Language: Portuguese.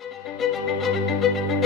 Música